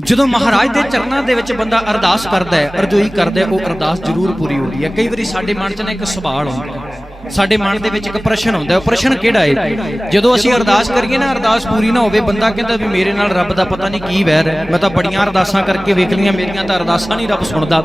ਜਦੋਂ ਮਹਾਰਾਜ ਦੇ ਚਰਨਾਂ ਦੇ ਵਿੱਚ ਬੰਦਾ ਅਰਦਾਸ ਕਰਦਾ ਹੈ, ਅਰਜ਼ੋਈ ਕਰਦਾ ਹੈ, ਉਹ ਅਰਦਾਸ ਜ਼ਰੂਰ ਪੂਰੀ ਹੁੰਦੀ ਹੈ। ਕਈ ਵਾਰੀ ਸਾਡੇ ਮਨ 'ਚ ਨਾ ਇੱਕ ਸਵਾਲ ਆਉਂਦਾ ਸਾਡੇ ਮਨ ਦੇ ਵਿੱਚ ਇੱਕ ਪ੍ਰਸ਼ਨ ਆਉਂਦਾ ਉਹ ਪ੍ਰਸ਼ਨ ਕਿਹੜਾ ਹੈ ਜਦੋਂ ਅਸੀਂ ਅਰਦਾਸ ਕਰੀਏ ਨਾ, ਅਰਦਾਸ ਪੂਰੀ ਨਾ ਹੋਵੇ, ਬੰਦਾ ਕਹਿੰਦਾ ਵੀ ਮੇਰੇ ਨਾਲ ਰੱਬ ਦਾ ਪਤਾ ਨਹੀਂ ਕੀ ਵੈਰ ਹੈ। ਮੈਂ ਤਾਂ ਬੜੀਆਂ ਅਰਦਾਸਾਂ ਕਰਕੇ ਵੇਖ ਲਈਆਂ, ਮੇਰੀਆਂ ਤਾਂ ਅਰਦਾਸਾਂ ਨਹੀਂ ਰੱਬ ਸੁਣਦਾ।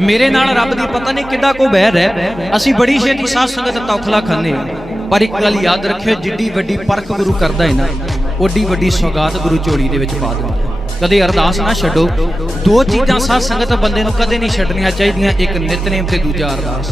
ਮੇਰੇ ਨਾਲ ਰੱਬ ਦੀ ਪਤਾ ਨਹੀਂ ਕਿੱਡਾ ਕੋ ਵੈਰ ਹੈ। ਅਸੀਂ ਬੜੀ ਛੇਤੀ ਸਾਧ ਸੰਗਤ ਤੌਖਲਾ ਖਾਂਦੇ ਹਾਂ। ਪਰ ਇੱਕ ਗੱਲ ਯਾਦ ਰੱਖਿਓ, ਜਿੱਡੀ ਵੱਡੀ ਪਰਖ ਗੁਰੂ ਕਰਦਾ ਹੈ ਨਾ ਓਡੀ ਵੱਡੀ ਸੌਗਾਤ ਗੁਰੂ ਝੋਲੀ ਦੇ ਵਿੱਚ ਪਾ ਦਿੰਦਾ। ਕਦੇ ਅਰਦਾਸ ਨਾ ਛੱਡੋ। ਦੋ ਚੀਜ਼ਾਂ ਸਾਧ ਸੰਗਤ ਬੰਦੇ ਨੂੰ ਕਦੇ ਨਹੀਂ ਛੱਡਣੀਆਂ ਚਾਹੀਦੀਆਂ, ਇੱਕ ਨਿਤਨੇਮ ਤੇ ਦੂਜਾ ਅਰਦਾਸ।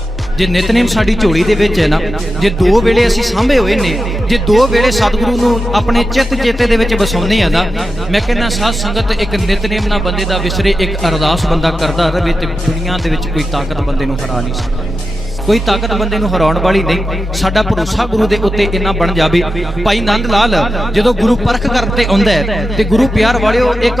ਜੇ ਨਿਤਨੇਮ ਸਾਡੀ ਝੋਲੀ ਦੇ ਵਿੱਚ ਹੈ ਨਾ, ਜੇ ਦੋ ਵੇਲੇ ਅਸੀਂ ਸਾਂਭੇ ਹੋਏ ਨੇ, ਜੇ ਦੋ ਵੇਲੇ ਸਤਿਗੁਰੂ ਨੂੰ ਆਪਣੇ ਚਿੱਤ ਚੇਤੇ ਦੇ ਵਿੱਚ ਵਸਾਉਂਦੇ ਆ ਨਾ, ਮੈਂ ਕਹਿੰਦਾ ਸਾਧ ਸੰਗਤ ਇੱਕ ਨਿਤਨੇਮ ਨਾਲ ਬੰਦੇ ਦਾ ਵਿਸਰੇ, ਇੱਕ ਅਰਦਾਸ ਬੰਦਾ ਕਰਦਾ ਰਵੇ ਤੇ ਦੁਨੀਆ ਦੇ ਵਿੱਚ ਕੋਈ ਤਾਕਤ ਬੰਦੇ ਨੂੰ ਹਰਾ ਨਹੀਂ ਸਕਦੀ। ਕੋਈ ਤਾਕਤ ਬੰਦੇ ਨੂੰ ਹਰਾਉਣ ਵਾਲੀ ਨਹੀਂ। ਸਾਡਾ ਭਰੋਸਾ ਗੁਰੂ ਦੇ ਉੱਤੇ ਇੰਨਾ ਬਣ ਜਾਵੇ। ਭਾਈ ਨੰਦ ਲਾਲ, ਜਦੋਂ ਗੁਰੂ ਪਰਖ ਕਰਨ ਤੇ ਆਉਂਦਾ ਹੈ, ਤੇ ਗੁਰੂ ਪਿਆਰ ਵਾਲਿਓ, ਇੱਕ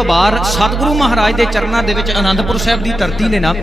ਵਾਰ ਸਤਿਗੁਰੂ ਮਹਾਰਾਜ ਦੇ ਚਰਨਾਂ ਦੇ ਵਿੱਚ ਆਨੰਦਪੁਰ ਸਾਹਿਬ ਦੀ ਧਰਤੀ ਨੇ ਨਾ,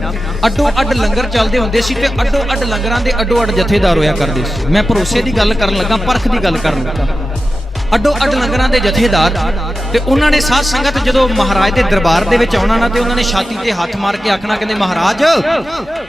ਅੱਡੋ ਅੱਡ ਲੰਗਰ ਚੱਲਦੇ ਹੁੰਦੇ ਸੀ ਤੇ ਅੱਡੋ ਅੱਡ ਲੰਗਰਾਂ ਦੇ ਅੱਡੋ ਅੱਡ ਜਥੇਦਾਰ ਹੋਇਆ ਕਰਦੇ ਸੀ। ਮੈਂ ਭਰੋਸੇ ਦੀ ਗੱਲ ਕਰਨ ਲੱਗਾ, ਪਰਖ ਦੀ ਗੱਲ ਕਰਨ ਲੱਗਾ। ਅੱਡੋ ਅੱਡ ਲੰਗਰਾਂ ਦੇ ਜਥੇਦਾਰ ਤੇ ਉਹਨਾਂ ਨੇ ਸਾਧ ਸੰਗਤ ਜਦੋਂ ਮਹਾਰਾਜ ਦੇ ਦਰਬਾਰ ਦੇ ਵਿੱਚ ਆਉਣਾ ਨਾ ਤੇ ਉਹਨਾਂ ਨੇ ਛਾਤੀ ਤੇ ਹੱਥ ਮਾਰ ਕੇ ਆਖਣਾ ਕਹਿੰਦੇ, ਮਹਾਰਾਜ,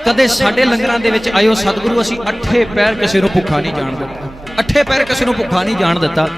ਕਦੇ ਸਾਡੇ ਲੰਗਰਾਂ ਦੇ ਵਿੱਚ ਆਇਓ ਸਤਿਗੁਰੂ, ਅਸੀਂ ਅੱਠੇ ਪੈਰ ਕਿਸੇ ਨੂੰ ਭੁੱਖਾ ਨਹੀਂ ਜਾਣ ਦਿੱਤਾ। ਅੱਠੇ ਪੈਰ ਕਿਸੇ ਨੂੰ ਭੁੱਖਾ ਨਹੀਂ ਜਾਣ ਦਿੱਤਾ।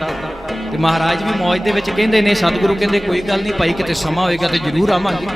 ਤੇ ਮਹਾਰਾਜ ਵੀ ਮੌਜ ਦੇ ਵਿੱਚ ਕਹਿੰਦੇ ਨੇ, ਸਤਿਗੁਰੂ ਕਹਿੰਦੇ, ਕੋਈ ਗੱਲ ਨਹੀਂ, ਭਾਈ ਕਿਤੇ ਸਮਾਂ ਹੋਏਗਾ ਤੇ ਜ਼ਰੂਰ ਆਵਾਂਗੇ।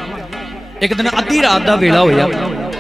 ਇੱਕ ਦਿਨ ਅੱਧੀ ਰਾਤ ਦਾ ਵੇਲਾ ਹੋਇਆ।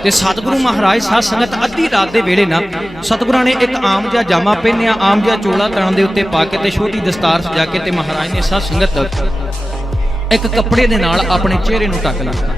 ਤੇ ਸਤਿਗੁਰੂ ਮਹਾਰਾਜ ਸਾਧ ਸੰਗਤ ਅੱਧੀ ਰਾਤ ਦੇ ਵੇਲੇ ਨਾ ਸਤਿਗੁਰਾਂ ਨੇ ਇੱਕ ਆਮ ਜਿਹਾ ਜਾਮਾ ਪਹਿਨਿਆ, ਆਮ ਜਿਹਾ ਚੋਲਾ ਤਣ ਦੇ ਉੱਤੇ ਪਾ ਕੇ ਤੇ ਛੋਟੀ ਦਸਤਾਰ ਸਜਾ ਕੇ ਤੇ ਮਹਾਰਾਜ ਨੇ ਸਾਧ ਸੰਗਤ ਇੱਕ ਕੱਪੜੇ ਦੇ ਨਾਲ ਆਪਣੇ ਚਿਹਰੇ ਨੂੰ ਢੱਕ ਲਿਆ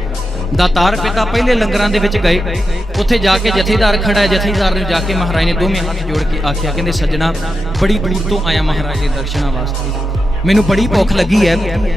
ਦਾਤਾਰ ਪਿਤਾ ਪਹਿਲੇ ਲੰਗਰਾਂ ਦੇ ਵਿੱਚ ਗਏ। ਉੱਥੇ ਜਾ ਕੇ ਜਥੇਦਾਰ ਖੜਾ ਹੈ, ਜਥੇਦਾਰ ਨੂੰ ਜਾ ਕੇ ਮਹਾਰਾਜ ਨੇ ਦੋਵੇਂ ਹੱਥ ਜੋੜ ਕੇ ਆਖਿਆ, ਕਹਿੰਦੇ, ਸੱਜਣਾ, ਬੜੀ ਦੂਰ ਤੋਂ ਆਇਆ ਮਹਾਰਾਜ ਦੇ ਦਰਸ਼ਨਾਂ ਵਾਸਤੇ। ਮੈਨੂੰ ਬੜੀ ਭੁੱਖ ਲੱਗੀ ਹੈ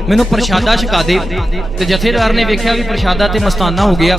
ਮੈਨੂੰ ਪ੍ਰਸ਼ਾਦਾ ਛਕਾ ਦੇ। ਤੇ ਜਥੇਦਾਰ ਨੇ ਵੇਖਿਆ ਵੀ ਪ੍ਰਸ਼ਾਦਾ ਤੇ ਮਸਤਾਨਾ ਹੋ ਗਿਆ।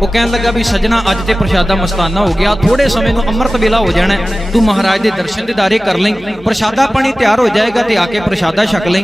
ਉਹ ਕਹਿਣ ਲੱਗਾ ਵੀ ਸੱਜਣਾ, ਅੱਜ ਤੇ ਪ੍ਰਸ਼ਾਦਾ ਮਸਤਾਨਾ ਹੋ ਗਿਆ। ਥੋੜੇ ਸਮੇਂ ਨੂੰ ਅੰਮ੍ਰਿਤ ਵੇਲਾ ਹੋ ਜਾਣਾ ਤੂੰ ਮਹਾਰਾਜ ਦੇ ਦਰਸ਼ਨ ਦਿਦਾਰੇ ਕਰ ਲੈ ਪ੍ਰਸ਼ਾਦਾ ਪਾਣੀ ਤਿਆਰ ਹੋ ਜਾਏਗਾ ਤੇ ਆ ਕੇ ਪ੍ਰਸ਼ਾਦਾ ਛਕ ਲੈ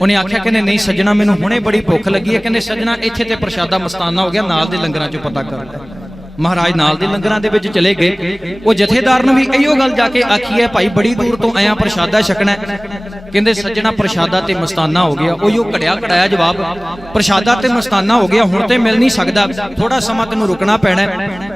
ਉਹਨੇ ਆਖਿਆ, ਕਹਿੰਦੇ, ਨਹੀਂ ਸੱਜਣਾ, ਮੈਨੂੰ ਹੁਣੇ ਬੜੀ ਭੁੱਖ ਲੱਗੀ ਹੈ ਕਹਿੰਦੇ, ਸੱਜਣਾ, ਇੱਥੇ ਤੇ ਪ੍ਰਸ਼ਾਦਾ ਮਸਤਾਨਾ ਹੋ ਗਿਆ। ਨਾਲ ਦੇ ਲੰਗਰਾਂ 'ਚੋਂ ਪਤਾ ਕਰ ਮਹਾਰਾਜ ਨਾਲ ਦੇ ਲੰਗਰਾਂ ਦੇ ਵਿੱਚ ਚਲੇ ਗਏ। ਉਹ ਜਥੇਦਾਰ ਨੂੰ ਵੀ ਇਹੋ ਗੱਲ ਜਾ ਕੇ ਆਖੀ ਹੈ, ਭਾਈ, ਬੜੀ ਦੂਰ ਤੋਂ ਆਇਆ, ਪ੍ਰਸ਼ਾਦਾ ਛਕਣਾ ਕਹਿੰਦੇ, ਸੱਜਣਾ, ਪ੍ਰਸ਼ਾਦਾ ਤੇ ਮਸਤਾਨਾ ਹੋ ਗਿਆ। ਉਹ ਜੋ ਘੜਿਆ ਘੜਾਇਆ ਜਵਾਬ, ਪ੍ਰਸ਼ਾਦਾ ਤੇ ਮਸਤਾਨਾ ਹੋ ਗਿਆ, ਹੁਣ ਤੇ ਮਿਲ ਨਹੀਂ ਸਕਦਾ। ਥੋੜਾ ਸਮਾਂ ਤੈਨੂੰ ਰੁਕਣਾ ਪੈਣਾ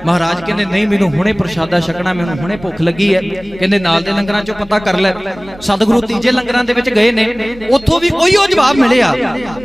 ਮਹਾਰਾਜ ਕਹਿੰਦੇ, ਨਹੀਂ, ਮੈਨੂੰ ਹੁਣੇ ਪ੍ਰਸ਼ਾਦਾ ਛਕਣਾ, ਮੈਨੂੰ ਹੁਣੇ ਭੁੱਖ ਲੱਗੀ ਹੈ। ਕਹਿੰਦੇ, ਨਾਲ ਦੇ ਲੰਗਰਾਂ ਚੋਂ ਪਤਾ ਕਰ ਲੈ। ਸਤਿਗੁਰੂ ਤੀਜੇ ਲੰਗਰਾਂ ਦੇ ਵਿੱਚ ਗਏ ਨੇ। ਉੱਥੋਂ ਵੀ ਉਹੀਓ ਜਵਾਬ ਮਿਲਿਆ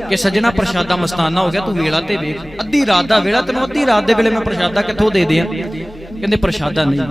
ਕਿ, ਸੱਜਣਾ, ਪ੍ਰਸ਼ਾਦਾ ਮਸਤਾਨਾ ਹੋ ਗਿਆ, ਤੂੰ ਵੇਲਾ ਤੇ ਵੇਖ। ਅੱਧੀ ਰਾਤ ਦਾ ਵੇਲਾ, ਤੈਨੂੰ ਅੱਧੀ ਰਾਤ ਦੇ ਵੇਲੇ ਮੈਂ ਪ੍ਰਸ਼ਾਦਾ ਕਿੱਥੋਂ ਦੇ ਦਿਆਂ। ਕਹਿੰਦੇ ਪ੍ਰਸ਼ਾਦਾ ਨਹੀਂ।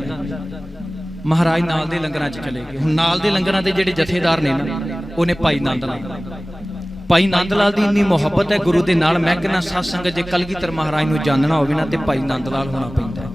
ਮਹਾਰਾਜ ਨਾਲ ਦੇ ਲੰਗਰਾਂ 'ਚ ਚਲੇ ਗਏ। ਹੁਣ ਨਾਲ ਦੇ ਲੰਗਰਾਂ ਦੇ ਜਿਹੜੇ ਜਥੇਦਾਰ ਨੇ ਨਾ, ਉਹਨੇ ਭਾਈ ਨੰਦ ਲਾਲ ਭਾਈ ਨੰਦ ਲਾਲ ਦੀ ਇੰਨੀ ਮੁਹੱਬਤ ਹੈ ਗੁਰੂ ਦੇ ਨਾਲ। ਮੈਂ ਕਹਿੰਦਾ ਸਾਧ ਸੰਗਤ, ਜੇ ਕਲਗੀਧਰ ਮਹਾਰਾਜ ਨੂੰ ਜਾਣਨਾ ਹੋਵੇ ਨਾ ਤੇ ਭਾਈ ਨੰਦ ਲਾਲ ਹੋਣਾ ਪੈਂਦਾ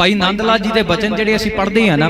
ਭਾਈ ਨੰਦ ਲਾਲ ਜੀ ਦੇ ਬਚਨ ਜਿਹੜੇ ਅਸੀਂ ਪੜ੍ਹਦੇ ਆ ਨਾ,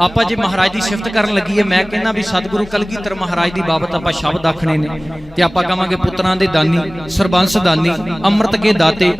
ਆਪਾਂ ਜੇ ਮਹਾਰਾਜ ਦੀ ਸਿਫਤ ਕਰਨ ਲੱਗੀਏ ਮੈਂ ਕਹਿੰਦਾ ਵੀ ਸਤਿਗੁਰੂ ਕਲਗੀਧਰ ਮਹਾਰਾਜ ਦੀ ਬਾਬਤ ਆਪਾਂ ਸ਼ਬਦ ਆਖਣੇ ਨੇ ਤੇ ਆਪਾਂ ਕਹਾਂਗੇ ਪੁੱਤਰਾਂ ਦੇ ਦਾਨੀ, ਸਰਬੰਸ ਦਾਨੀ, ਅੰਮ੍ਰਿਤ ਕੇ ਦਾਤੇ।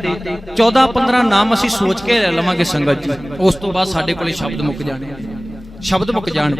14 15 ਨਾਮ ਅਸੀਂ ਸੋਚ ਕੇ ਲੈ ਲਵਾਂਗੇ ਸੰਗਤ ਜੀ, ਉਸ ਤੋਂ ਬਾਅਦ ਸਾਡੇ ਕੋਲੇ ਸ਼ਬਦ ਮੁੱਕ ਜਾਣੇ ਸ਼ਬਦ ਮੁੱਕ ਜਾਣ।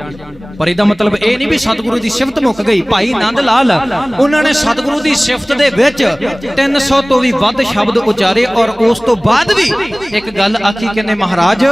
ਪਰ ਇਹਦਾ ਮਤਲਬ ਇਹ ਨਹੀਂ ਵੀ ਸਤਿਗੁਰੂ ਦੀ ਸਿਫਤ ਮੁੱਕ ਗਈ। ਭਾਈ ਨੰਦ ਲਾਲ, ਉਹਨਾਂ ਨੇ ਸਤਿਗੁਰੂ ਦੀ ਸਿਫਤ ਦੇ ਵਿੱਚ 300 ਤੋਂ ਵੀ ਵੱਧ ਸ਼ਬਦ ਉਚਾਰੇ ਔਰ ਉਸ ਤੋਂ ਬਾਅਦ ਵੀ ਇੱਕ ਗੱਲ ਆਖੀ ਕਹਿੰਦੇ, ਮਹਾਰਾਜ,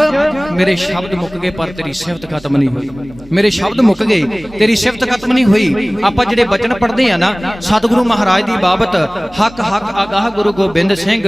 ਮੇਰੇ ਸ਼ਬਦ ਮੁੱਕ ਗਏ, ਪਰ ਤੇਰੀ ਸਿਫਤ ਖਤਮ ਨਹੀਂ ਹੋਈ। ਮੇਰੇ ਸ਼ਬਦ ਮੁੱਕ ਗਏ, ਤੇਰੀ ਸਿਫਤ ਖਤਮ ਨਹੀਂ ਹੋਈ। ਆਪਾਂ ਜਿਹੜੇ ਬਚਨ ਪੜ੍ਹਦੇ ਆ ਨਾ, ਸਤਿਗੁਰੂ ਮਹਾਰਾਜ ਦੀ ਬਾਬਤ ਹੱਕ ਹੱਕ ਆਗਾਹ ਗੁਰੂ ਗੋਬਿੰਦ ਸਿੰਘ,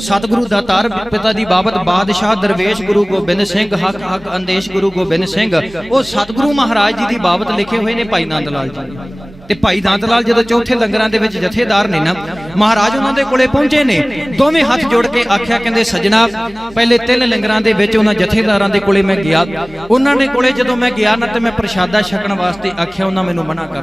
ਸਤਿਗੁਰੂ ਦਾਤਾਰ ਪਿਤਾ ਦੀ ਬਾਬਤ ਬਾਦਸ਼ਾਹ ਦਰਵੇਸ਼ ਗੁਰੂ ਗੋਬਿੰਦ ਸਿੰਘ, ਹੱਕ ਹੱਕ, ਅੰਦੇਸ਼ ਗੁਰੂ ਗੋਬਿੰਦ ਸਿੰਘ, ਉਹ ਸਤਿਗੁਰੂ ਮਹਾਰਾਜ ਜੀ ਦੀ ਬਾਬਤ ਲਿਖੇ ਹੋਏ ਨੇ ਭਾਈ ਨੰਦ ਲਾਲ ਜੀ। ਤੇ ਭਾਈ ਨੰਦ ਲਾਲ ਜਦੋਂ ਚੌਥੇ ਲੰਗਰਾਂ ਦੇ ਵਿੱਚ ਜਥੇਦਾਰ ਨੇ ਨਾ, ਮਹਾਰਾਜ ਉਹਨਾਂ ਦੇ ਕੋਲੇ ਪਹੁੰਚੇ ਨੇ, ਦੋਵੇਂ ਹੱਥ ਜੋੜ ਕੇ ਆਖਿਆ, ਕਹਿੰਦੇ, ਸਜਣਾ, ਪਹਿਲੇ ਤਿੰਨ ਲੰਗਰਾਂ ਦੇ ਵਿੱਚ ਉਹਨਾਂ ਜਥੇਦਾਰਾਂ ਦੇ ਕੋਲੇ ਮੈਂ ਗਿਆ। ਉਹਨਾਂ ਨੇ ਕੋਲੇ ਜਦੋਂ ਮੈਂ ਗਿਆ ਨਾ, ਤੇ ਮੈਂ ਪ੍ਰਸ਼ਾਦਾ ਛਕਣ ਵਾਸਤੇ ਆਖਿਆ, ਉਹਨਾਂ ਮੈਨੂੰ ਮਨਾ ਕਰ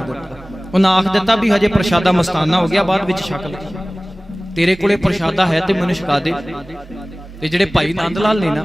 ਦਿੱਤਾ। ਉਹਨਾਂ ਆਖ ਦਿੱਤਾ ਵੀ ਹਜੇ ਪ੍ਰਸ਼ਾਦਾ ਮਸਤਾਨਾ ਹੋ ਗਿਆ, ਬਾਅਦ ਵਿੱਚ ਛਕ ਲੈ ਤੇਰੇ ਕੋਲੇ ਪ੍ਰਸ਼ਾਦਾ ਹੈ ਤੇ ਮੈਨੂੰ ਛਕਾ ਦੇ। ਤੇ ਜਿਹੜੇ ਭਾਈ ਨੰਦ ਲਾਲ ਨੇ ਨਾ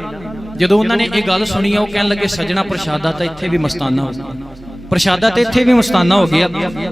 ਜਦੋਂ ਉਹਨਾਂ ਨੇ ਇਹ ਗੱਲ ਸੁਣੀ ਆ ਉਹ ਕਹਿਣ ਲੱਗੇ, ਸੱਜਣਾ, ਪ੍ਰਸ਼ਾਦਾ ਤਾਂ ਇੱਥੇ ਵੀ ਮਸਤਾਨਾ ਹੋ ਗਿਆ। ਪ੍ਰਸ਼ਾਦਾ ਤੇ ਇੱਥੇ ਵੀ ਮਸਤਾਨਾ ਹੋ ਗਿਆ,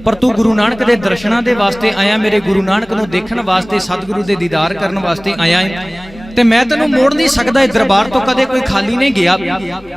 ਪਰ ਤੂੰ ਗੁਰੂ ਨਾਨਕ ਦੇ ਦਰਸ਼ਨਾਂ ਦੇ ਵਾਸਤੇ ਆਇਆ, ਮੇਰੇ ਗੁਰੂ ਨਾਨਕ ਨੂੰ ਦੇਖਣ ਵਾਸਤੇ, ਸਤਿਗੁਰੂ ਦੇ ਦੀਦਾਰ ਕਰਨ ਵਾਸਤੇ ਆਇਆ ਹੈ ਤੇ ਮੈਂ ਤੈਨੂੰ ਮੋੜ ਨਹੀਂ ਸਕਦਾ, ਇਹ ਦਰਬਾਰ ਤੋਂ ਕਦੇ ਕੋਈ ਖਾਲੀ ਨਹੀਂ ਗਿਆ।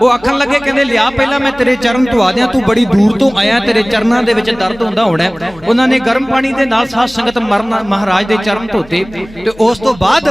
ਉਹ ਆਖਣ ਲੱਗੇ, ਕਹਿੰਦੇ, ਲਿਆ ਪਹਿਲਾਂ ਮੈਂ ਤੇਰੇ ਚਰਨ ਧਵਾ ਦਿਆਂ, ਤੂੰ ਬੜੀ ਦੂਰ ਤੋਂ ਆਇਆ, ਤੇਰੇ ਚਰਨਾਂ ਦੇ ਵਿੱਚ ਦਰਦ ਹੁੰਦਾ ਹੋਣਾ ਉਹਨਾਂ ਨੇ ਗਰਮ ਪਾਣੀ ਦੇ ਨਾਲ ਸਾਧ ਸੰਗਤ ਮਰਨ ਮਹਾਰਾਜ ਦੇ ਚਰਨ ਧੋਤੇ। ਤੇ ਉਸ ਤੋਂ ਬਾਅਦ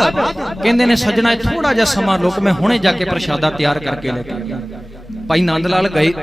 ਕਹਿੰਦੇ ਨੇ, ਸੱਜਣਾ ਥੋੜਾ ਜਿਹਾ ਸਮਾਂ ਰੁਕ, ਮੈਂ ਹੁਣੇ ਜਾ ਕੇ ਪ੍ਰਸ਼ਾਦਾ ਤਿਆਰ ਕਰਕੇ ਲੈ ਕੇ ਭਾਈ ਨੰਦ ਲਾਲ ਗਏ।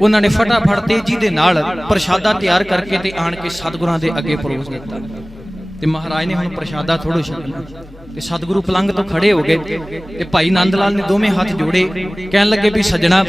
ਉਹਨਾਂ ਨੇ ਫਟਾਫਟ ਤੇਜ਼ੀ ਦੇ ਨਾਲ ਪ੍ਰਸ਼ਾਦਾ ਤਿਆਰ ਕਰਕੇ ਤੇ ਆਣ ਕੇ ਸਤਿਗੁਰਾਂ ਦੇ ਅੱਗੇ ਪਰੋਸ ਦਿੱਤਾ। ਤੇ ਮਹਾਰਾਜ ਨੇ ਹੁਣ ਪ੍ਰਸ਼ਾਦਾ ਥੋੜੋ ਛਕਣਾ ਤੇ ਸਤਿਗੁਰੂ ਪਲੰਗ ਤੋਂ ਖੜੇ ਹੋ ਗਏ ਤੇ ਭਾਈ ਨੰਦ ਲਾਲ ਨੇ ਦੋਵੇਂ ਹੱਥ ਜੋੜੇ, ਕਹਿਣ ਲੱਗੇ ਵੀ ਸੱਜਣਾ,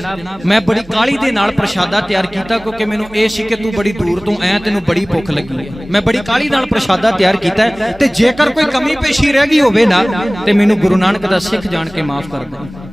ਮੈਂ ਬੜੀ ਕਾਲੀ ਦੇ ਨਾਲ ਪ੍ਰਸ਼ਾਦਾ ਤਿਆਰ ਕੀਤਾ ਕਿਉਂਕਿ ਮੈਨੂੰ ਇਹ ਸੀ ਕਿ ਤੂੰ ਬੜੀ ਦੂਰ ਤੋਂ ਆਇਆ ਤੈਨੂੰ ਬੜੀ ਭੁੱਖ ਲੱਗੀ ਹੈ। ਮੈਂ ਬੜੀ ਕਾਲੀ ਨਾਲ ਪ੍ਰਸ਼ਾਦਾ ਤਿਆਰ ਕੀਤਾ ਹੈ ਤੇ ਜੇਕਰ ਕੋਈ ਕਮੀ ਪੇਸ਼ੀ ਰਹਿ ਗਈ ਹੋਵੇ ਨਾ, ਤੇ ਮੈਨੂੰ ਗੁਰੂ ਨਾਨਕ ਦਾ ਸਿੱਖ ਜਾਣ ਕੇ ਮਾਫ ਕਰ ਦੇ।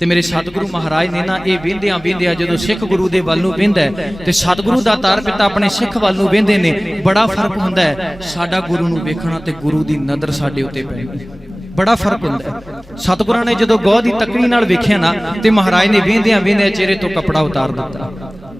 ਤੇ ਮੇਰੇ ਸਤਿਗੁਰੂ ਮਹਾਰਾਜ ਨੇ ਨਾ ਇਹ ਵਿੰਦਿਆਂ ਵਿੰਦਿਆਂ ਜਦੋਂ ਸਿੱਖ ਗੁਰੂ ਦੇ ਵੱਲ ਨੂੰ ਵਿੰਦਾ ਤੇ ਸਤਿਗੁਰੂ ਦਾ ਤਾਰ ਪਿਤਾ ਆਪਣੇ ਸਿੱਖ ਵੱਲ ਨੂੰ ਵਿੰਦੇ ਨੇ, ਬੜਾ ਫ਼ਰਕ ਹੁੰਦਾ ਹੈ। ਸਾਡਾ ਗੁਰੂ ਨੂੰ ਵੇਖਣਾ ਤੇ ਗੁਰੂ ਦੀ ਨਜ਼ਰ ਸਾਡੇ ਉੱਤੇ ਪੈਣੀ ਬੜਾ ਫ਼ਰਕ ਹੁੰਦਾ ਸਤਿਗੁਰਾਂ ਨੇ ਜਦੋਂ ਗੋਹ ਦੀ ਤਕੜੀ ਨਾਲ ਵੇਖਿਆ ਨਾ, ਤੇ ਮਹਾਰਾਜ ਨੇ ਵਿੰਦਿਆਂ ਵਿੰਦਿਆਂ ਚਿਹਰੇ ਤੋਂ ਕਪੜਾ ਉਤਾਰ ਦਿੱਤਾ।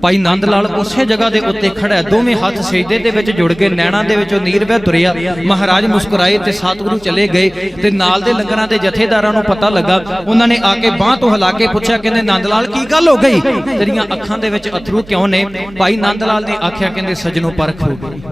ਭਾਈ ਨੰਦ ਲਾਲ ਉਸੇ ਜਗ੍ਹਾ ਦੇ ਉੱਤੇ ਖੜਾ ਦੋਵੇਂ ਹੱਥ ਸਜਦੇ ਦੇ ਵਿੱਚ ਜੁੜ ਕੇ ਨੈਣਾ ਦੇ ਵਿੱਚੋਂ ਨੀਰ ਵਹਿ ਤੁਰਿਆ। ਮਹਾਰਾਜ ਮੁਸਕਰਾਏ ਤੇ ਸਤਿਗੁਰੂ ਚਲੇ ਗਏ ਤੇ ਨਾਲ ਦੇ ਲੰਗਰਾਂ ਦੇ ਜਥੇਦਾਰਾਂ ਨੂੰ ਪਤਾ ਲੱਗਾ। ਉਹਨਾਂ ਨੇ ਆ ਕੇ ਬਾਹ ਤੋਂ ਹਿਲਾ ਕੇ ਪੁੱਛਿਆ, ਕਹਿੰਦੇ, ਨੰਦ ਲਾਲ, ਕੀ ਗੱਲ ਹੋ ਗਈ? ਤੇਰੀਆਂ ਅੱਖਾਂ ਦੇ ਵਿੱਚ ਅਥਰੂ ਕਿਉਂ ਨੇ? ਭਾਈ ਨੰਦ ਲਾਲ ਨੇ ਆਖਿਆ, ਕਹਿੰਦੇ, ਸਜਣੋ ਪਰਖ ਹੋ ਗਈ।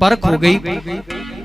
ਪਰਖ ਹੋ ਗਈ।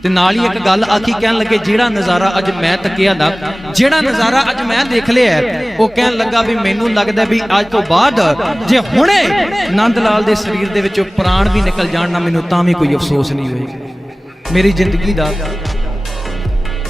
ਤੇ ਨਾਲ ਹੀ ਇੱਕ ਗੱਲ ਆਖੀ ਕਹਿਣ ਲੱਗੇ ਜਿਹੜਾ ਨਜ਼ਾਰਾ ਅੱਜ ਮੈਂ ਤੱਕਿਆ ਨਾ ਜਿਹੜਾ ਨਜ਼ਾਰਾ ਅੱਜ ਮੈਂ ਦੇਖ ਲਿਆ ਉਹ ਕਹਿਣ ਲੱਗਾ ਵੀ ਮੈਨੂੰ ਲੱਗਦਾ ਵੀ ਅੱਜ ਤੋਂ ਬਾਅਦ ਜੇ ਹੁਣੇ ਨੰਦ ਲਾਲ ਦੇ ਸਰੀਰ ਦੇ ਵਿੱਚੋਂ ਪ੍ਰਾਣ ਵੀ ਨਿਕਲ ਜਾਣ ਨਾ ਮੈਨੂੰ ਤਾਂ ਵੀ ਕੋਈ ਅਫਸੋਸ ਨਹੀਂ ਹੋਏਗਾ। ਮੇਰੀ ਜ਼ਿੰਦਗੀ ਦਾ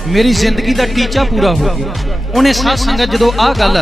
ਮੇਰੀ ਜ਼ਿੰਦਗੀ ਦਾ ਟੀਚਾ ਪੂਰਾ ਹੋ ਗਿਆ। ਉਹਨੇ ਸਾਧ ਸੰਗਤ ਜਦੋਂ ਆਹ ਗੱਲ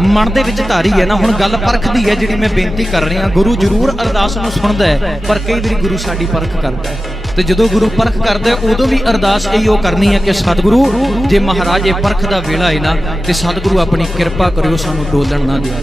ਮਨ ਦੇ ਵਿੱਚ ਧਾਰੀ ਹੈ ਨਾ ਹੁਣ ਗੱਲ ਪਰਖਦੀ ਹੈ ਜਿਹੜੀ ਮੈਂ ਬੇਨਤੀ ਕਰ ਰਿਹਾ ਗੁਰੂ ਜ਼ਰੂਰ ਅਰਦਾਸ ਨੂੰ ਸੁਣਦਾ ਹੈ ਪਰ ਕਈ ਵਾਰੀ ਗੁਰੂ ਸਾਡੀ ਪਰਖ ਕਰਦਾ ਹੈ। ਤੇ ਜਦੋਂ ਗੁਰੂ ਪਰਖ ਕਰਦਾ ਉਦੋਂ ਵੀ ਅਰਦਾਸ ਇਹੀ ਉਹ ਕਰਨੀ ਹੈ ਕਿ ਸਤਿਗੁਰੂ, ਜੇ ਮਹਾਰਾਜ ਇਹ ਪਰਖ ਦਾ ਵੇਲਾ ਹੈ ਨਾ, ਤੇ ਸਤਿਗੁਰੂ ਆਪਣੀ ਕਿਰਪਾ ਕਰਿਓ, ਸਾਨੂੰ ਡੋਲਣ ਨਾ ਦਿਆ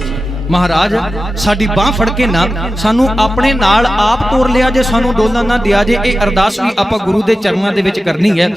ਮਹਾਰਾਜ, ਸਾਡੀ ਬਾਹ ਫੜ ਕੇ ਨਾ, ਸਾਨੂੰ ਆਪਣੇ ਨਾਲ ਆਪ ਤੋਰ ਲਿਆ ਜੇ, ਸਾਨੂੰ ਡੋਲਣ ਨਾ ਦਿਆ ਜੇ, ਇਹ ਅਰਦਾਸ ਵੀ ਆਪਾਂ ਗੁਰੂ ਦੇ ਚਰਨਾਂ ਦੇ ਵਿੱਚ ਕਰਨੀ ਹੈ।